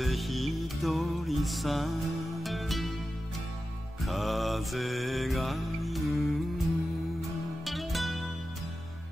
ひとりさ風が言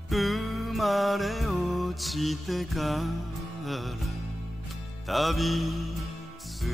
う生まれ落ちてから旅続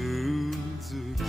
き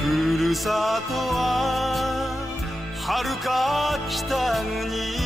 ふるさとは遥か北国。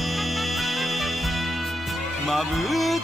まぶ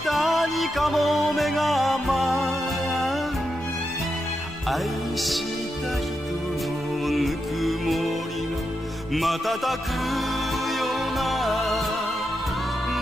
たにかもめが舞う愛した人のぬくもりが瞬くような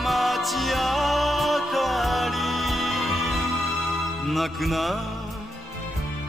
街明かり。泣くな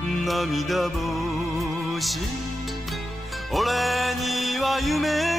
涙星。俺には夢が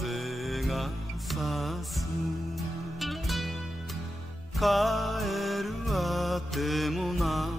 風がさす帰るあてもな。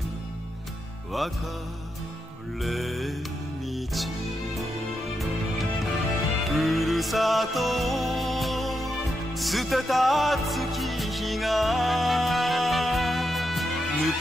い別れ道。ふるさとを捨てた月日が。無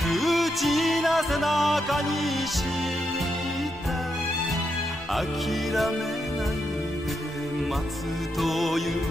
口な背中にした。諦め待つという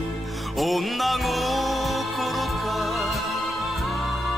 女心か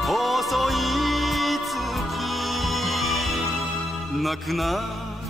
細い月泣くな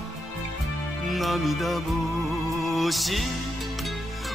涙星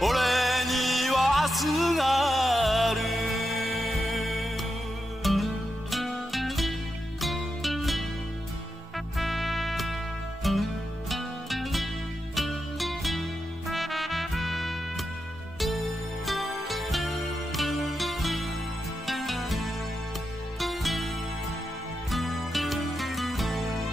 俺には明日が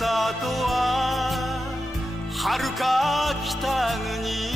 里は遥か北国。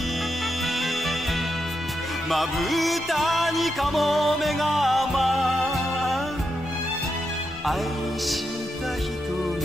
まぶたにかもめが舞う愛した人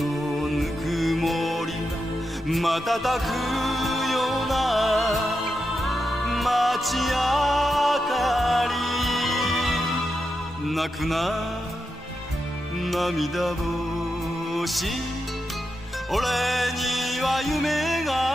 のぬくもりが瞬くような街明かり。泣くな涙星俺には夢がある